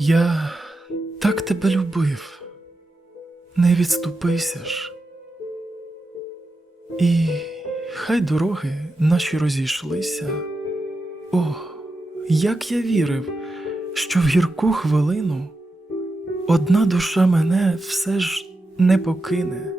Я так тебе любив, не відступися ж. І хай дороги наші розійшлися. О, як я вірив, що в гірку хвилину одна душа мене все ж не покине.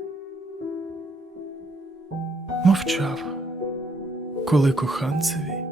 Мовчав, коли коханцеві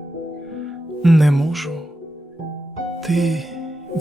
не можу, ти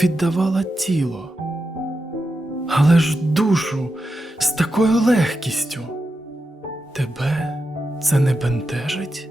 віддавала тіло, але ж душу з такою легкістю. Тебе це не бентежить?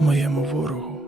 Моєму ворогу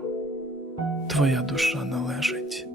твоя душа належить.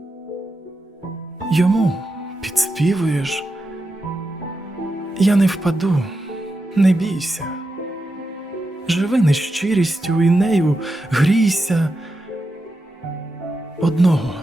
Йому підспівуєш. Я не впаду, не бійся. Живи нещирістю і нею грійся. Одного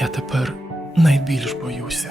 я тепер найбільш боюся.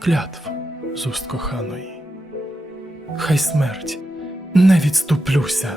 Клятв з уст коханої. Хай смерть не відступлюся.